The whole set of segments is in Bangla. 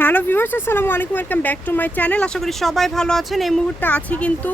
হ্যালো ভিউয়ার্স, আসসালামু আলাইকুম, welcome back to my channel. আশা করি সবাই ভালো আছেন। এই মুহূর্তে আছি কিন্তু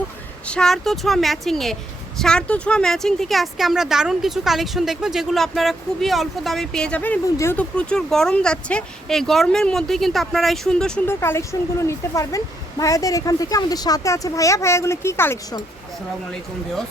সার্থ ছোঁয়া ম্যাচিংয়ে সার্থ ছোঁয়া ম্যাচিং থেকে আজকে আমরা দারুণ কিছু কালেকশন দেখব, যেগুলো আপনারা খুবই অল্প দামে পেয়ে যাবেন এবং যেহেতু প্রচুর গরম যাচ্ছে, এই গরমের মধ্যে কিন্তু আপনারা এই সুন্দর সুন্দর কালেকশনগুলো নিতে পারবেন। ভাইয়াদের এখান থেকে আমাদের সাথে আছে। ভাইয়া, ভাইয়াগুলো কি কালেকশন আসসালামু আলাইকুম ভিউস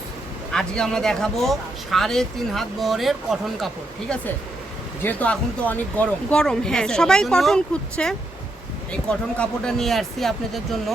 আজকে আমরা দেখাবো সাড়ে তিন হাত বহরের কটন কাপড়, ঠিক আছে? যেহেতু এখন তো অনেক গরম। গরম হ্যাঁ সবাই কটন খুঁজছে। এই কটন কাপড়টা নিয়ে আসছি আপনাদের জন্য।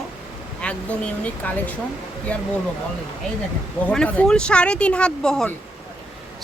একদম ইউনিক কালেকশন কি আর বলব বলেন। এই দেখেন মানে ফুল সাড়ে তিন হাত বহর।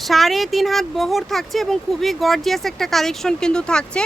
সাড়ে তিন হাত বহর থাকছে এবং খুবই গর্জিয়াস একটা কালেকশন কিন্তু থাকছে।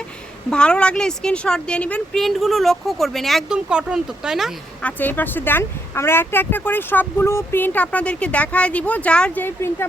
ভালো লাগলে স্ক্রিনশট দিয়ে নেবেন প্রিন্টগুলো লক্ষ্য করবেন। একদম কটন তো তাই না? আচ্ছা এই পাশে দেন। আমরা একটা একটা করে সবগুলো প্রিন্ট আপনাদেরকে দেখায় দিব। যার যে প্রিন্টটা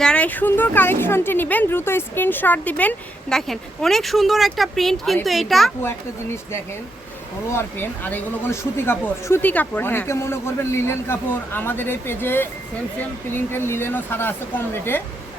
যারা এই সুন্দর কালেকশনটি নেবেন দ্রুত স্ক্রিনশট দিবেন। দেখেন অনেক সুন্দর একটা প্রিন্ট কিন্তু এটা একটা জিনিস দেখেন ফলোয়ার পেন আর এগুলো কোনো সুতি কাপড়। সুতি কাপড় হ্যাঁ। অনেকে মনে করবেন লিলেন কাপড় আমাদের এই পেজে সেম সেম প্রিন্টের লিলেনও সারা আছে কম রেটে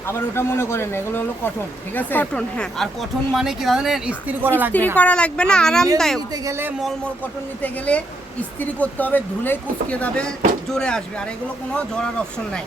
আবার ওটা মনে করেন এগুলো হলো কটন ঠিক আছে? কটন হ্যাঁ। আর কটন মানে কি জানেন ইস্ত্রি করা লাগবে ইস্ত্রি করা লাগবে না, আরামদায়ক। নিতে গেলে মলমল কটন নিতে গেলে ইস্ত্রি করতে হবে ধুলে কুচকে যাবে জোরে আসবে। আর এগুলো কোনো জড়ার অপশন নাই।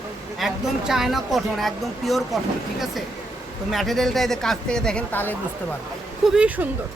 একদম চায়না কটন একদম পিওর কটন ঠিক আছে? তো ম্যাটেরিয়ালটা এদের কাছ থেকে দেখেন তাহলে বুঝতে পারবেন। খুবই সুন্দর।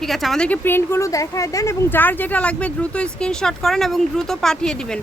ঠিক আছে আমাদেরকে প্রিন্টগুলো দেখায় দেন এবং যার যেটা লাগবে দ্রুত স্ক্রিনশট করেন এবং দ্রুত পাঠিয়ে দিবেন।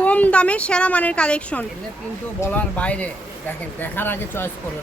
কম দামে সেরা মানের কালেকশন কিন্তু বলার বাইরে। দেখেন দেখার আগে চয়েস করবে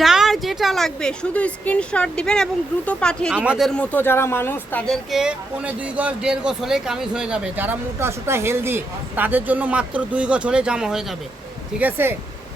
যার যেটা লাগবে শুধু স্ক্রিনশট দিবেন এবং দ্রুত পাঠিয়ে দিবেন। আমাদের মতো যারা মানুষ তাদেরকে পৌনে দুই গজ দেড় গজ হলে কামিজ হয়ে যাবে। যারা মোটা সোটা হেলদি তাদের জন্য মাত্র দুই গজ হলে জামা হয়ে যাবে। ঠিক আছে?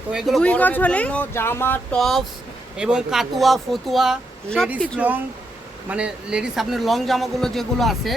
তো এগুলো দুই গজ গরমের জামা টপস এবং কাতুয়া ফতুয়া লেডিস লং মানে লেডিস আপনার লং জামাগুলো যেগুলো আছে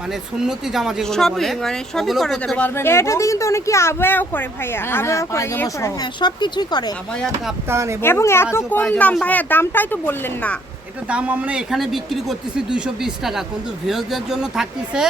মানে সুন্নতি জামা যেগুলো বলে মানে সবই করা করতে যাবে। পারবেন এটাতে কিন্তু অনেকে আবায়াও করে ভাইয়া হ্যাঁ, হ্যাঁ, আবায়াও করে ইয়ে। হ্যাঁ সবকিছুই করে। আবায়া কাপ্তান এবং এত কম দাম ভাইয়া দামটাই তো বললেন না। এটা দাম আমরা এখানে বিক্রি করতেছি দুইশো বিশ টাকা কিন্তু ভিউজদের জন্য থাকতেছে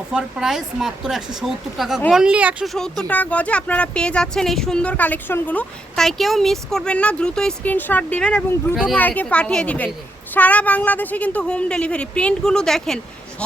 অফার প্রাইস মাত্র একশো সত্তর টাকা অনলি একশো সত্তর টাকা গজে আপনারা পেয়ে যাচ্ছেন এই সুন্দর কালেকশনগুলো। তাই কেউ মিস করবেন না দ্রুত স্ক্রিনশট দিবেন এবং দ্রুত ভাইকে পাঠিয়ে দিবেন। সারা বাংলাদেশে কিন্তু হোম ডেলিভারি প্রিন্টগুলো দেখেন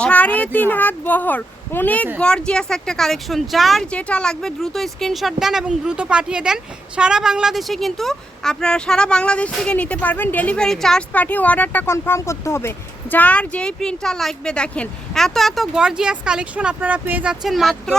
সাড়ে তিন হাত বহর। অনেক গর্জিয়াস একটা কালেকশন যার যেটা লাগবে দ্রুত স্ক্রিনশট দেন এবং দ্রুত পাঠিয়ে দেন। সারা বাংলাদেশে কিন্তু আপনারা সারা বাংলাদেশ থেকে নিতে পারবেন। ডেলিভারি চার্জ পাঠিয়ে অর্ডারটা কনফার্ম করতে হবে। যার যেই প্রিন্টটা লাগবে দেখেন। এত এত গর্জিয়াস কালেকশন আপনারা পেয়ে যাচ্ছেন মাত্র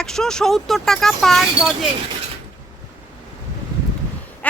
একশো সত্তর টাকা পার গজে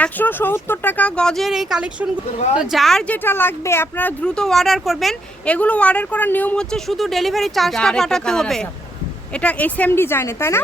একশো সত্তর টাকা গজের এই কালেকশন তো যার যেটা লাগবে আপনারা দ্রুত অর্ডার করবেন। এগুলো অর্ডার করার নিয়ম হচ্ছে শুধু ডেলিভারি চার্জটা পাঠাতে হবে। এটা এই সেম ডিজাইনে তাই না?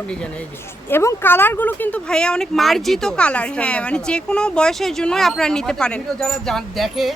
এবং কালারগুলো কিন্তু ভাইয়া অনেক মার্জিত কালার হ্যাঁ মানে যে কোনো বয়সের জন্যই আপনারা নিতে পারেন। যারা দেখে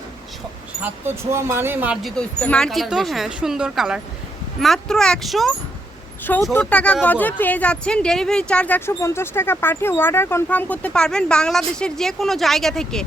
সাত ছোঁয়া মানে মার্জিত মার্জিত হ্যাঁ সুন্দর কালার মাত্র একশো সত্তর টাকা গজে পেয়ে যাচ্ছেন। ডেলিভারি চার্জ একশো পঞ্চাশ টাকা পাঠিয়ে অর্ডার কনফার্ম করতে পারবেন বাংলাদেশের যে কোনো জায়গা থেকে।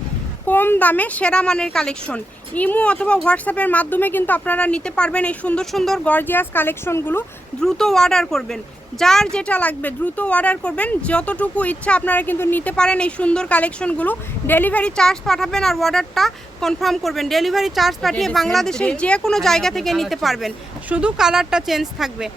কম দামে সেরা মানের কালেকশন ইমো অথবা হোয়াটসঅ্যাপের মাধ্যমে কিন্তু আপনারা নিতে পারবেন এই সুন্দর সুন্দর গর্জিয়াস কালেকশনগুলো দ্রুত অর্ডার করবেন। যার যেটা লাগবে দ্রুত অর্ডার করবেন। যতটুকু ইচ্ছা আপনারা কিন্তু নিতে পারেন এই সুন্দর কালেকশনগুলো ডেলিভারি চার্জ পাঠাবেন আর অর্ডারটা কনফার্ম করবেন। ডেলিভারি চার্জ পাঠিয়ে বাংলাদেশের যে কোনো জায়গা থেকে নিতে পারবেন। শুধু কালারটা চেঞ্জ থাকবে।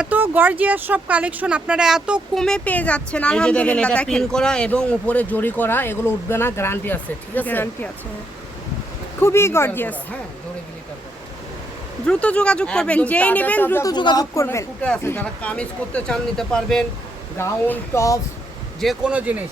এত গর্জিয়াস সব কালেকশন আপনারা এত কমে পেয়ে যাচ্ছেন আলহামদুলিল্লাহ এটা দেখেন। পিন করা এবং উপরে জরি করা এগুলো উঠবে না গ্যারান্টি আছে ঠিক আছে? গ্যারান্টি আছে। খুবই গর্জিয়াস হ্যাঁ জরি গ্লিটার দ্রুত যোগাযোগ করবেন যেই নেবেন দ্রুত যোগাযোগ করবেন। ফুটে আছে যারা কামিজ করতে চান নিতে পারবেন গাউন টপস যে কোনো জিনিস।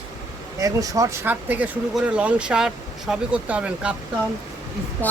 এখন শর্ট শার্ট থেকে শুরু করে লং শার্ট সবই করতে পারবেন কাপ্তান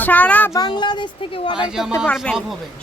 সারা বাংলাদেশ থেকে অর্ডার করতে পারবেন।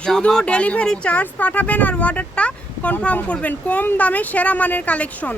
শুধু ডেলিভারি চার্জ পাঠাবেন আর অর্ডারটা কনফার্ম করবেন। কম দামে সেরা মানের কালেকশন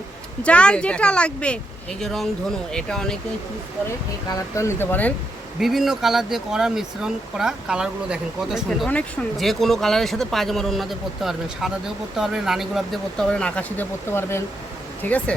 যার যেটা লাগবে। এই যে রং ধনু এটা অনেকেই চুজ করে এই কালারটা নিতে পারেন। বিভিন্ন কালার দিয়ে করা মিশ্রণ করা কালারগুলো দেখেন কত সুন্দর। অনেক সুন্দর। যে কোনো কালারের সাথে পায়জামার ওন্না দিয়ে পরতে পারবেন সাদা দিয়েও পরতে পারবেন রানী গোলাপ দিয়ে পরতে পারবেন আকাশি দিয়ে পরতে পারবেন। ঠিক আছে?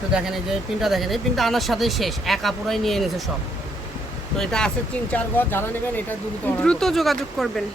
তো দেখেন এই যে পিনটা দেখেন এই পিনটা আনার সাথেই শেষ। এক আপুরাই নিয়ে এনেছে সব। তো এটা আছে তিন চার গজ যারা নেবেন এটা দ্রুত দ্রুত যোগাযোগ করবেন।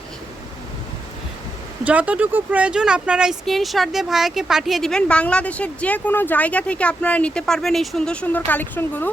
যতটুকু প্রয়োজন আপনারা স্ক্রিনশট দিয়ে ভাইয়াকে পাঠিয়ে দিবেন। বাংলাদেশের যে কোনো জায়গা থেকে আপনারা নিতে পারবেন এই সুন্দর সুন্দর কালেকশনগুলো।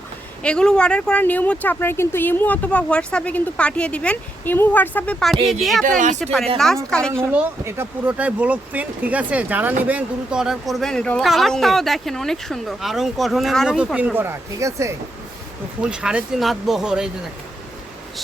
এগুলো অর্ডার করার নিয়ম হচ্ছে আপনারা কিন্তু ইমো অথবা হোয়াটসঅ্যাপে কিন্তু পাঠিয়ে দিবেন। ইমো হোয়াটসঅ্যাপে পাঠিয়ে দিয়ে আপনারা নিতে পারেন। লাস্ট কালেকশন হলো এটা পুরোটাই ব্লক প্রিন্ট ঠিক আছে? যারা নেবেন দ্রুত অর্ডার করবেন। এটা হলো কালারটাও আরং দেখেন অনেক সুন্দর। আরং কটনের মতো প্রিন্ট করা ঠিক আছে? ফুল সাড়ে তিন হাত বহর এই যে দেখেন।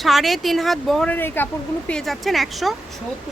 সাড়ে তিন হাত বহরের এই কাপড়গুলো পেয়ে যাচ্ছেন একশো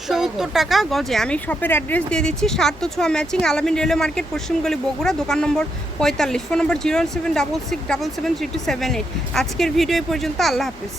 সত্তর টাকা গজে। আমি শপের অ্যাড্রেস দিয়ে দিচ্ছি সাত তো ছোঁয়া ম্যাচিং আলামিন রেলওয়ে মার্কেট পশ্চিমগলি বগুড়া দোকান নম্বর পঁয়তাল্লিশ। Phone number zero seven double six double seven three two seven eight. আজকের ভিডিও পর্যন্ত আল্লাহ হাফিজ।